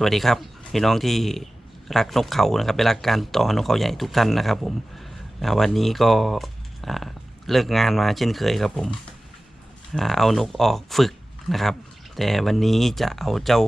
สวัสดีครับพี่น้องที่รักนกเขานะครับเป็นรักการต่อนกเขาใหญ่ทุกท่านนะครับ ผมวันนี้ก็เลิกงานมาเช่นเคยครับผมอเอานกออกฝึกนะครับ แต่วันนี้จะเอาเจ้า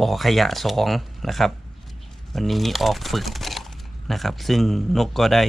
บ่อขยะสองนะครับ วันนี้ออกฝึกนะครับ ซึ่งนกก็ได้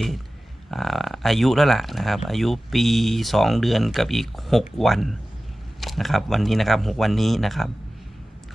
อาอายุแล้วล่ะนะครับ อายุปี 2 เดือนกับอีก 6 วันนะครับ วันนี้นะครับ 6 วันนี้นะครับ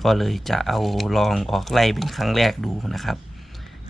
ก็เลยจะเอาลองออกไล่เป็นครั้งแรกดูนะครับ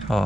ก็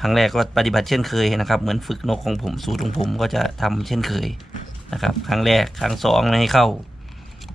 ครั้งแรกก็ปฏิบัติเช่นเคยนะครับ เหมือนฝึกนกของผมสูตรของผมก็จะทำเช่นเคยนะครับ ครั้งแรกครั้งสองไม่ให้เข้า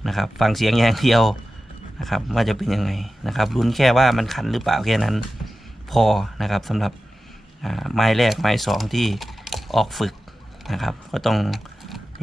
นะครับ ฟังเสียงอย่างเดียวนะครับ ว่าจะเป็นยังไงนะครับลุ้นแค่ว่ามันขันหรือเปล่าแค่นั้น พอนะครับสำหรับไม้แรกไม้สองที่ออกฝึกนะครับ ก็ต้อง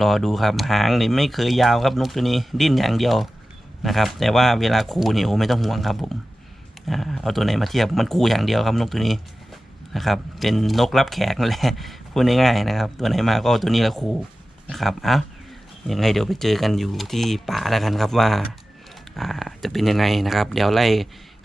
รอดูครับหางนี่ไม่เคยยาวครับนกตัวนี้ดิ้นอย่างเดียว นะครับ แต่ว่าเวลาคูนี่โอ้ไม่ต้องห่วงครับผมเอาตัวไหนมาเทียบมันคูอย่างเดียวครับนกตัวนี้นะครับ เป็นนกรับแขกนั่นแหละพูดง่ายๆนะครับ ตัวไหนมาก็ตัวนี้ละคูนะครับเอ้ายังไงเดี๋ยวไปเจอกันอยู่ที่ป่าแล้วกันครับว่าอาจะเป็นยังไงนะครับ เดี๋ยวไล่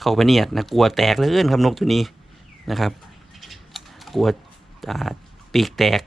เข้าไปเนียดนะกลัวแตกเลยครับนกตัวนี้นะครับ กลัวปีกแตก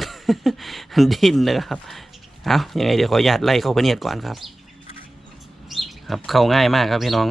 ดิ้นนะครับเอายังไงเดี๋ยวขออนุญาตไล่เข้าไปเนียดก่อนครับ ครับเข้าง่ายมากครับพี่น้อง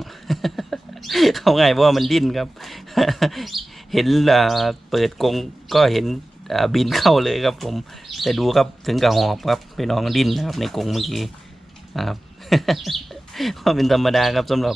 เข้าง่ายเพราะว่ามันดิ้นครับ เห็นเปิดกรงก็เห็นบินเข้าเลยครับ ผม แต่ดูครับถึงกับหอบครับพี่น้องดิ้นนะครับ ในกรงเมื่อกี้ครับก็เป็นธรรมดาครับสำหรับ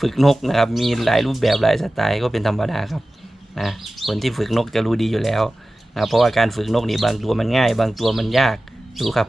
ฝึกนกนะครับ มีหลายรูปแบบหลายสไตล์ก็เป็นธรรมดาครับนะคนที่ฝึกนกจะรู้ดีอยู่แล้วนะเพราะว่าการฝึกนกนี่บางตัวมันง่าย บางตัวมันยากดูครับ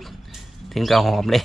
ถึงกับหอมเลย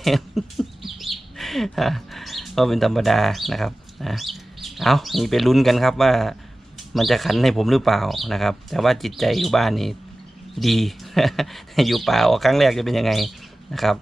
ก็เป็นธรรมดานะครับนะเอานี่ไปลุ้นกันครับว่ามันจะขันให้ผมหรือเปล่านะครับ แต่ว่าจิตใจอยู่บ้านนี่ดี อยู่ป่าออกครั้งแรกจะเป็นยังไงนะครับ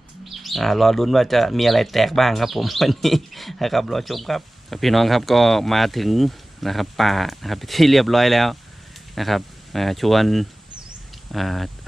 รอลุ้นว่าจะมีอะไรแตกบ้างครับผมวันนี้นะครับรอชมครับพี่น้องครับก็มาถึงนะครับป่านะครับที่เรียบร้อยแล้วนะครับชวน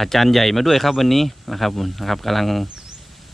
อาจารย์ใหญ่มาด้วยครับวันนี้นะครับผมนะครับกำลัง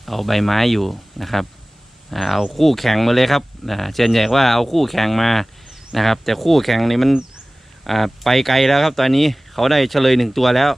เอาใบไม้อยู่นะครับ เอาคู่แข่งมาเลยครับเช่นใหญ่ว่าเอาคู่แข่งมานะครับ แต่คู่แข่งนี่มันไปไกลแล้วครับ ตอนนี้เขาได้เฉลยหนึ่งตัวแล้ว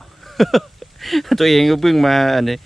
ตัวเองก็เพิ่งมาอันนี้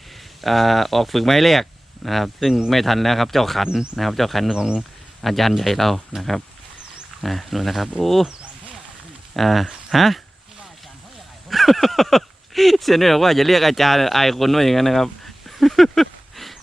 ออกฝึกไม้แรกนะครับ ซึ่งไม่ทันแล้วครับ เจ้าขันนะครับ เจ้าขันของอาจารย์ใหญ่เรานะครับอ่านู่นนะครับโอ้อ่าฮะเสียนด้วยบอกว่าอย่าเรียกอาจารย์อายคนว่าอย่างนั้นนะครับ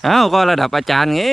เอ้าก็ระดับอาจารย์ไง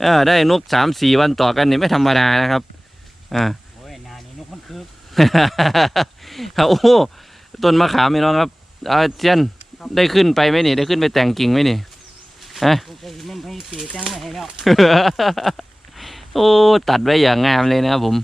เออได้นกสามสี่วันต่อกันนี่ไม่ธรรมดานะครับ อ่าโอ้ยนานี่นกมันคือครับโอ้โหต้นมะขามพี่น้องครับอาเจยนได้ขึ้นไปไหมนี่ ได้ขึ้นไปแต่งกิ่งไหมนี่พวกที่มันให้ปีจังไม่ให้แล้วโอ้ตัดไว้อย่างงามเลยนะครับผม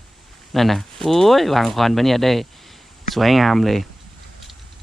นั่นนะโอ้ยวางคอนไปเนี่ยได้สวยงามเลย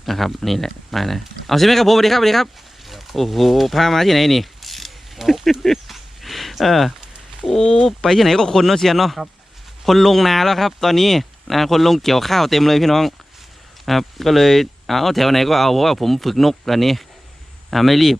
นะครับ นี่แหละมานะเอาใช่ไหมครับผมสวัสดีครับสวัสดีครับ โอ้โหพามาที่ไหนนี่ เออโอ้ไปที่ไหนก็คนเนาะเซียนเนาะคนลงนาแล้วครับ ตอนนี้นะคนลงเกี่ยวข้าวเต็มเลยพี่น้องนะครับ ก็เลยเอาแถวไหนก็เอาเพราะว่าผมฝึกนกตอนนี้อ่าไม่รีบ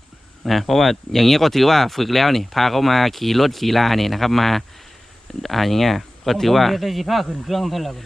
นะเพราะว่าอย่างเงี้ยก็ถือว่าฝึกแล้วนี่ พาเขามาขี่รถขี่ลาเนี่ยนะครับ มา อ่าอย่างเงี้ยก็ถือว่าผมเดี๋ยได้สิผ้าขึ้นเครื่องเท่าไหร่บุญ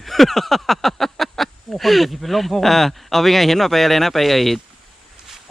โอ้คนจะสิเป็นลมเพราะเออเอาไปไงเห็นว่าไปอะไรนะไปไอ้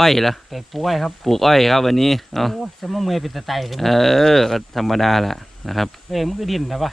อ้อยเหรอไปป่วยครับปลูกอ้อยครับ วันนี้เอาโอ้ยสมองเมย์เป็นตะไตใช่ไหมเออก็ธรรมดาแหละนะครับ เอ้ยมันก็ดิ้นนะปะ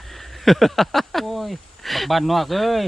โอ้ยบักบ้านนอกเอ้ย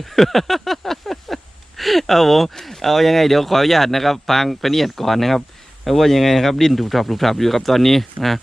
เอาผมเอายังไงเดี๋ยวขออนุญาตนะครับฟังไปเนียดก่อนนะครับเพราะว่ายังไงนะครับดิ้นถูกทับถูกทับอยู่ครับตอนนี้นะ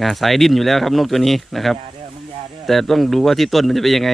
อ่าสายดิ้นอยู่แล้วครับนกตัวนี้นะครับยาเด้อมึงยาเด้อแต่ต้องดูว่าที่ต้นมันจะเป็นยังไง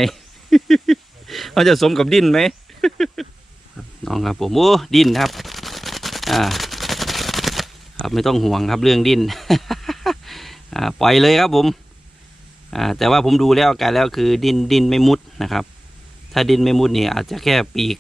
มันจะสมกับดิ้นไหม น้องครับผมโอ้ดิ้นครับ อ่า ครับไม่ต้องห่วงครับเรื่องดิ้นปล่อยเลยครับผมแต่ว่าผมดูแล้วการแล้วคือดิ้นดิ้นไม่มุดนะครับ ถ้าดิ้นไม่มุดนี่อาจจะแค่ปีก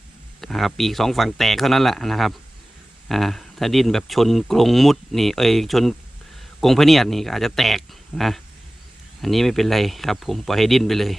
ครับปีกสองฝั่งแตกเท่านั้นแหละนะครับถ้าดิ้นแบบชนกรงมุดนี่เอ้ยชนกรงพเนียดนี่อาจจะแตกนะอันนี้ไม่เป็นไรครับ ผมปล่อยให้ดิ้นไปเลย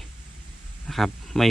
นะครับ ไม่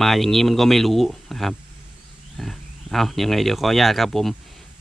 มาอย่างนี้มันก็ไม่รู้นะครับเอายังไงเดี๋ยวขออนุญาตครับผม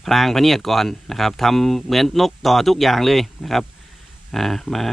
พรางพะเนียดก่อนนะครับทำเหมือนนกต่อทุกอย่างเลยนะครับมา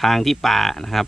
พรางที่ป่านะครับ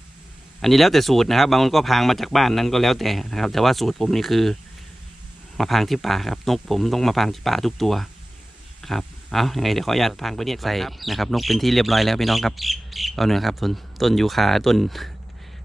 อันนี้แล้วแต่สูตรนะครับ บางคนก็พางมาจากบ้านนั้นก็แล้วแต่นะครับ แต่ว่าสูตรผมนี่คือ มาพางที่ป่าครับนกผมต้องมาพางที่ป่าทุกตัวครับเอายังไงเดี๋ยวขออนุญาตพางไปเนี่ยใส่นะครับ นกเป็นที่เรียบร้อยแล้วพี่น้องครับเอาหน่อยครับต้นต้นยูคาต้น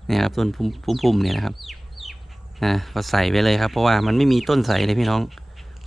เนี่ยครับต้นพุ่มพุ่มเนี่ยนะครับนะก็ใส่ไปเลยครับ เพราะว่ามันไม่มีต้นใส่เลยพี่น้อง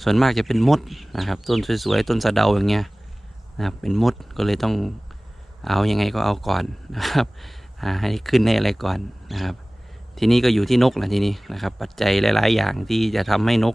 ส่วนมากจะเป็นมดนะครับ ต้นสวยๆต้นสะเดาอย่างเงี้ยนะครับเป็นมดก็เลยต้องเอายังไงก็เอาก่อนนะครับให้ขึ้นให้อะไรก่อนนะครับ ทีนี้ก็อยู่ที่นกแหละทีนี้นะครับ ปัจจัยหลาย ๆ อย่างที่จะทำให้นก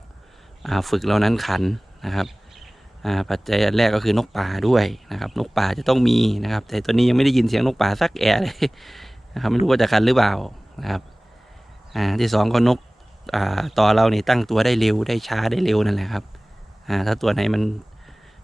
ฝึกเรานั้นขันนะครับปัจจัยอันแรกก็คือนกป่าด้วยนะครับ นกป่าจะต้องมีนะครับ แต่ตัวนี้ยังไม่ได้ยินเสียงนกป่าสักแอะเลยนะครับไม่รู้ว่าจะขันหรือเปล่านะครับที่สองก็นก ต่อเราเนี่ยตั้งตัวได้เร็วได้ช้าได้เร็วนั่นแหละครับถ้าตัวไหนมัน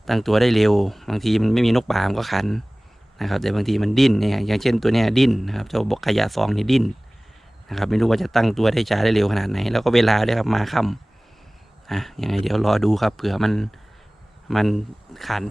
ตั้งตัวได้เร็ว บางทีมันไม่มีนกป่ามันก็ขันนะครับแต่บางทีมันดิ้นเนี่ยอย่างเช่นตัวเนี้ยดิ้นนะครับเจ้าบกขยะซองนี่ดิ้นนะครับไม่รู้ว่าจะตั้งตัวได้ช้าได้เร็วขนาดไหน แล้วก็เวลาด้วยครับมาค่ำอะยังไงเดี๋ยวรอดูครับ เผื่อมันมันขัน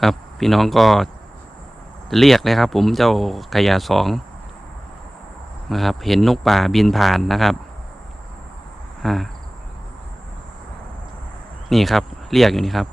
ครับ พี่น้องก็เรียกเลยครับ ผมเจ้าขยะสองนะครับ เห็นนกป่าบินผ่านนะครับ อ่า นี่ครับ เรียกอยู่นี่ครับ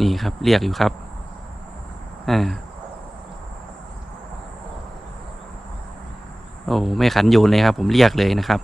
นี่ครับ เรียกอยู่ครับ อ่า โอ้ ไม่ขันโยนเลยครับ ผมเรียกเลยนะครับ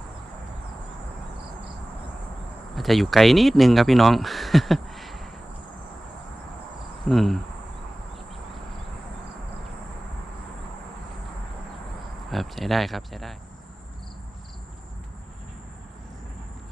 อาจจะอยู่ไกลนิดนึงครับพี่น้อง อืม ครับใช้ ได้ครับใช้ได้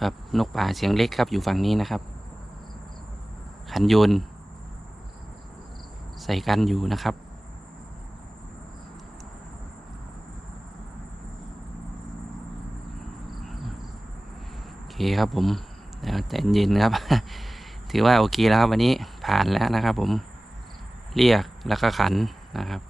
ครับนกป่าเสียงเล็กครับอยู่ฝั่งนี้นะครับ ขันโยน ใส่กันอยู่นะครับโอเคครับผมเดี๋ยวใจเย็นครับ ถือว่าโอเคแล้วครับวันนี้ผ่านแล้วนะครับผมเรียกแล้วก็ขันนะครับ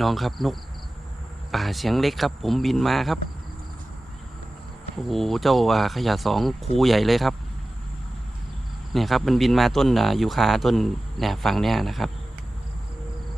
น้องครับนก ป่าเสียงเล็กครับ ผมบินมาครับ โอ้โหเจ้าอ่าขยะสองคูใหญ่เลยครับ เนี่ยครับ มันบินมาต้นอ่ายูคาต้นเนี่ยฝั่งเนี่ยนะครับ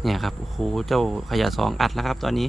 เนี่ยครับโอ้โหเจ้าขยะสองอัดแล้วครับ ตอนนี้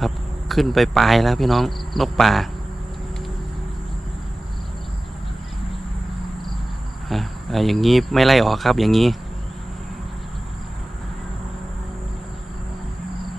ครับขึ้นไปปลายแล้วพี่น้องนกป่า อะอย่างนี้ไม่ไล่ออกครับอย่างนี้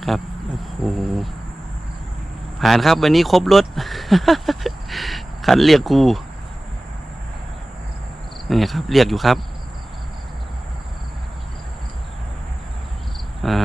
ครับ โอ้โห ผ่านครับวันนี้ครบรถ คันเรียกครูนี่ครับ เรียกอยู่ครับ อ่า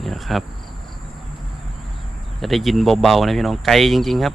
นี่ครับ จะได้ยินเบาๆนะพี่น้องไกลจริง ๆ ครับ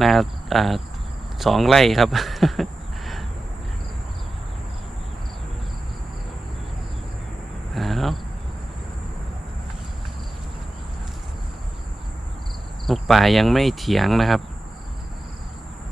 นาอ่าสองไร่ครับอ้าวนกป่ายังไม่เถียงนะครับ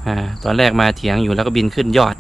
อ่า ตอนแรกมาเถียงอยู่แล้วก็บินขึ้นยอด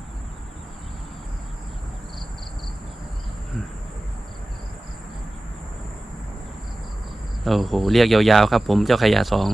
โอ้โห เรียกยาวๆครับผมเจ้าขยะสอง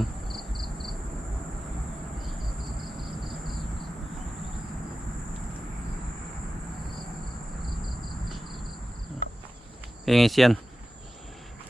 เป็นไงเซียน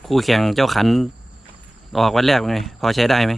คู่แข่งเจ้าขัน ออกวันแรกเป็นไง พอใช้ได้ไหม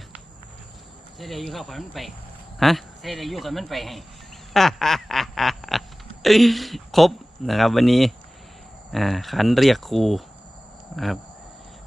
ใส่ได้อยู่ครับขันมันไปฮะใส่ได้อยู่ขันมันไปให้ ครบนะครับวันนี้ อ่าขันเรียกครูนะครับ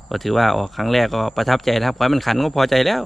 ก็ถือว่าออกครั้งแรกก็ประทับใจนะครับขอให้มันขันก็พอใจแล้ว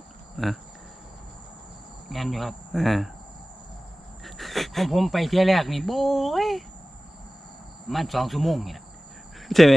งานอยู่ครับอ่าของผมไปเที่ยวแรกนี่โบยมันสองชั่วโมงนี่แหละใช่ไหม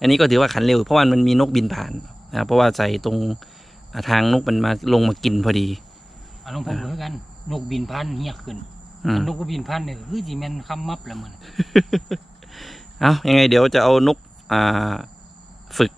อันนี้ก็ถือว่าขันเร็ว เพราะว่ามันมีนกบินผ่านนะครับเพราะว่าใส่ตรงอ่าทางนกมันมาลงมากินพอดีอารมณ์ผมเหมือนกัน นกบินพันเฮียขึ้นอืมนกก็บินพันเนี่ยคือจีแมนคำมับละมันเอายังไงเดี๋ยวจะเอานกอ่าฝึก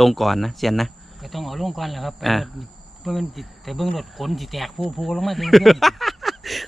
ลงก่อนนะเซียนนะ ก็ต้องเอาลงก่อนแหละครับไปอ่า รถนี่เพื่อมันติดแต่เบื้องรถขนสิแตกผู้ผู้ลงมาถึงเพื่อน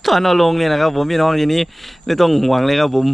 ตอนเอาลงเนี่ยนะครับผมพี่น้องทีนี้ไม่ต้องห่วงเลยครับผม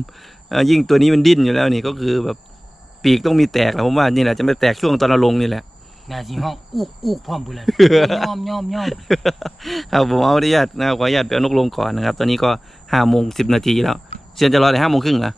เอ่อยิ่งตัวนี้มันดิ้นอยู่แล้วนี่ก็คือแบบปีกต้องมีแตกแหละผมว่านี่แหละจะไม่แตกช่วงตอนเอาลงนี่แหละ นาสิห้องอุกอุกพร้อมบุญเลย ย่อมย่อมย่อมครับผมเอาอนุญาตนะครับขออนุญาตไปเอานกลงก่อนนะครับ ตอนนี้ก็ห้าโมงสิบนาทีแล้วเซียนจะรอแต่ห้าโมงครึ่งเหรอ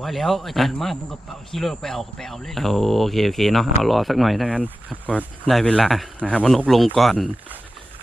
บ่แล้วอาจารย์มาผมก็เป่าขี่รถไปเอาก็ไปเอาเลยเอาโอเคโอเคเนาะเอารอสักหน่อยถ้างั้นครับก็ได้เวลานะครับเอานกลงก่อน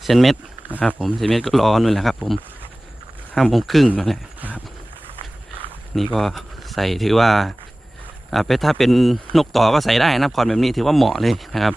เซนเม็ดนะครับผมเซนเม็ดก็รอนู่นแหละครับ ผมห้าโมงครึ่งนั่นแหละนะครับ นี่ก็ใส่ถือว่าอ่าเป็นถ้าเป็นนกต่อก็ใส่ได้นะพรแบบนี้ถือว่าเหมาะเลยนะครับ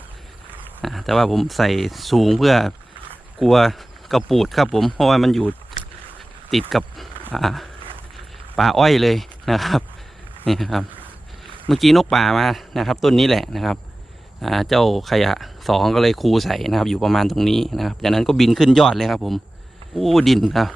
อ่าแต่ว่าผมใส่สูงเพื่อกลัวกระปูดครับ ผมเพราะว่ามันอยู่ติดกับอ่าป่าอ้อยเลยนะครับ นี่ครับ เมื่อกี้นกป่ามานะครับ ต้นนี้แหละนะครับเจ้าขยะสองก็เลยคูใส่นะครับ อยู่ประมาณตรงนี้นะครับ จากนั้นก็บินขึ้นยอดเลยครับผมอู้ดินครับ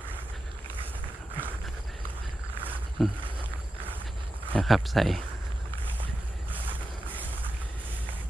นะครับใส่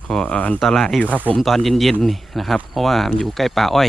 ก็อันตรายอยู่ครับผมตอนเย็นๆนี่นะครับ เพราะว่ามันอยู่ใกล้ป่าอ้อย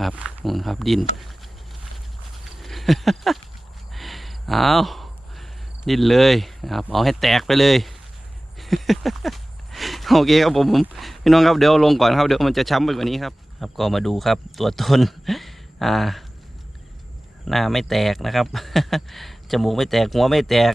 ครับนู่นครับดิน เอา ดิ้นเลยนะครับ เอาให้แตกไปเลย โอเคครับผมผมพี่น้องครับเดี๋ยวลงก่อนครับเดี๋ยวมันจะช้ำไปกว่านี้ครับ ครับก็มาดูครับ ตัวต้นอ่า หน้าไม่แตกนะครับจมูกไม่แตกหัวไม่แตก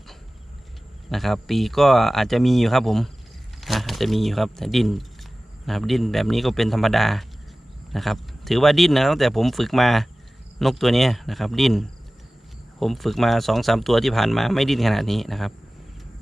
นะครับ ปีกก็อาจจะมีอยู่ครับ ผมอาอาจจะมีอยู่ครับ แต่ดิ้นนะครับดิ้นแบบนี้ก็เป็นธรรมดานะครับ ถือว่าดิ้นนะตั้งแต่ผมฝึกมานกตัวนี้นะครับ ดิ้น ผมฝึกมาสองสามตัวที่ผ่านมาไม่ดิ้นขนาดนี้นะครับ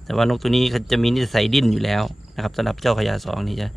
แต่ว่านกตัวนี้จะมีนิสัยดิ้นอยู่แล้วนะครับสำหรับเจ้าขยะสองนี่จะ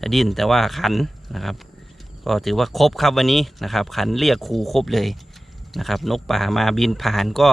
จะดิ้นแต่ว่าขันนะครับ ก็ถือว่าครบครับวันนี้นะครับ ขันเรียกครูครบเลยนะครับ นกป่ามาบินผ่านก็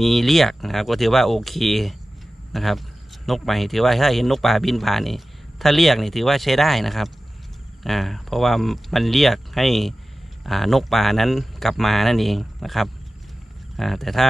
มีเรียกนะครับ ก็ถือว่าโอเคนะครับ นกใหม่ถือว่าถ้าเห็นนกป่าบินผ่านนี่ถ้าเรียกนี่ถือว่าใช้ได้นะครับอ่าเพราะว่ามันเรียกให้อ่านกป่านั้นกลับมานั่นเองนะครับ แต่ถ้า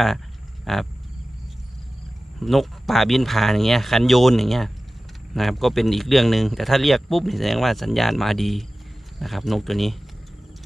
นกป่าบินผ่านอย่างเงี้ยคันโยนอย่างเงี้ยนะครับก็เป็นอีกเรื่องหนึ่งแต่ถ้าเรียกปุ๊บแสดงว่าสัญญาณมาดีนะครับนกตัวนี้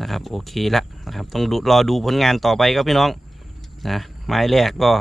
นะครับโอเคละนะครับต้องดูรอดูผลงานต่อไปครับพี่น้องนะไม้แรกก็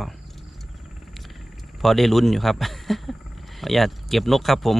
พอได้ลุ้นอยู่ครับขออนุญาตเก็บนกครับผม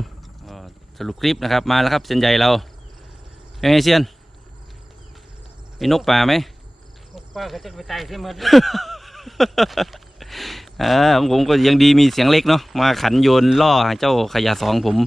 สรุปคลิปนะครับมาแล้วครับเซียนใหญ่เราเป็นไงเซียนมีนกป่าไหม ป้าก็จะไปตายเสียหมดอ่าของผมก็ยังดีมีเสียงเล็กเนาะมาขันโยนล่อเจ้าขยะสองผม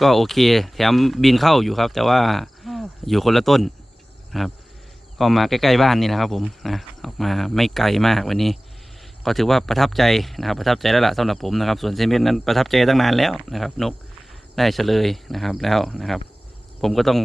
ก็โอเค แถมบินเข้าอยู่ครับ แต่ว่าอยู่คนละต้นนะครับ ก็มาใกล้ๆบ้านนี่นะครับ ผมนะออกมาไม่ไกลมากวันนี้ ก็ถือว่าประทับใจนะครับ ประทับใจแล้วล่ะสำหรับผมนะครับ ส่วนเซมนต์นั้นประทับใจตั้งนานแล้วนะครับ นกได้เฉลยนะครับแล้วนะครับ ผมก็ต้อง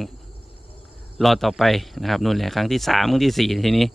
รอต่อไปนะครับนู่นแหละครั้งที่สามครั้งที่สี่ทีนี้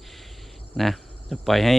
นะจะปล่อยให้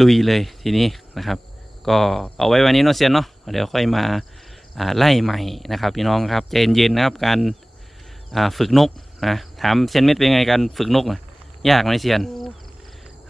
ลุยเลยทีนี้นะครับ ก็เอาไว้วันนี้เนาะเซียนเนาะเดี๋ยวค่อยมาอ่าไล่ใหม่นะครับ พี่น้องครับใจเย็นๆนะครับการอ่าฝึกนกนะถามเซียนเม็ดเป็นไงการฝึกนกอะยากไหมเซียน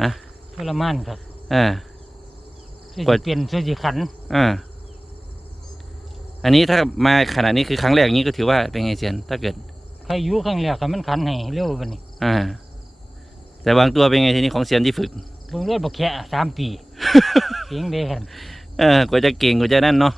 ฮะทรมานครับอ่าช่วยกว่าสิเปลี่ยนช่วยสิขันอ่าอันนี้ถ้ามาขนาดนี้คือครั้งแรกอย่างนี้ก็ถือว่าเป็นไงเซียนถ้าเกิดใครอยุ่ครั้งแรกครับมันขันให้เร็วกว่านี้อ่า แต่บางตัวเป็นไงทีนี้ของเซียนที่ฝึกเบิ่งรถบักแค่สามปีเพียงเดียวกันเออกว่าจะเก่งกว่าจะนั่นเนาะ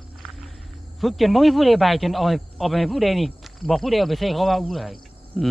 ฝึกจนบ่มีผู้ใดบายจนเอาให้เอาไปให้ผู้ใดนี่ บอกผู้ใดเอาไปใส่เขาว่าอุ้ยอื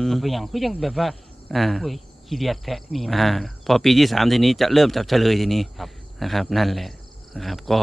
มเอาไปหยังคือจังแบบว่าอ่าอุ้ยขี้เดียดแท้นี่มันอ่า พอปีที่สามทีนี้จะเริ่มจับเฉลยทีนี้ครับ นะครับ นั่นแหละนะครับ ก็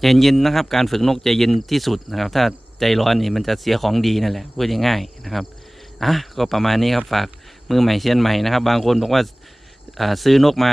ใจเย็นๆนะครับ การฝึกนกใจเย็นที่สุดนะครับ ถ้าใจร้อนนี่มันจะเสียของดีนั่นแหละพูดง่ายๆนะครับอะก็ประมาณนี้ครับฝาก มือใหม่เซียนใหม่นะครับ บางคนบอกว่าอ่าซื้อนกมา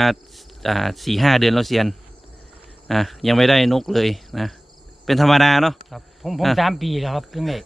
อ่าสี่ห้าเดือนแล้วเซียนอะยังไม่ได้นกเลยนะ เป็นธรรมดาเนาะครับผมผมอะสามปีแล้วครับเพียงเดียว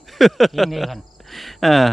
เพียงเดียวกันเออ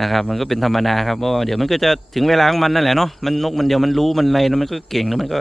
นะครับมันก็เป็นธรรมดาครับเพราะว่าเดี๋ยวมันก็จะถึงเวลาของมันนั่นแหละเนาะมันนกมันเดียวมันรู้มันอะไรแล้วมันก็เก่งแล้วมันก็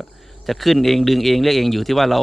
จะขึ้นเองดึงเองเรียกเองอยู่ที่ว่าเรา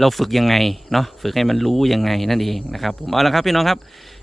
เราฝึกยังไงเนาะฝึกให้มันรู้ยังไงนั่นเองนะครับผมเอาละครับพี่น้องครับ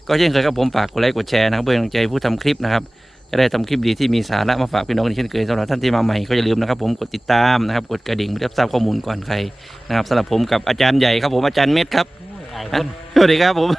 ก็เช่นเคยครับผมฝากกดไลค์กดแชร์นะครับเพื่อเป็นกำลังใจผู้ทำคลิปนะครับ จะได้ทำคลิปดีที่มีสาระมาฝากพี่น้องกันเช่นเคยสำหรับท่านที่มาใหม่ก็อย่าลืมนะครับผมกดติดตามนะครับกดกระดิ่งเพื่อรับทราบข้อมูลก่อนใครนะครับสำหรับผมกับอาจารย์ใหญ่ครับผมอาจารย์เม็ดครับสวัสดีครับผม